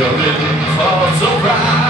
You're in for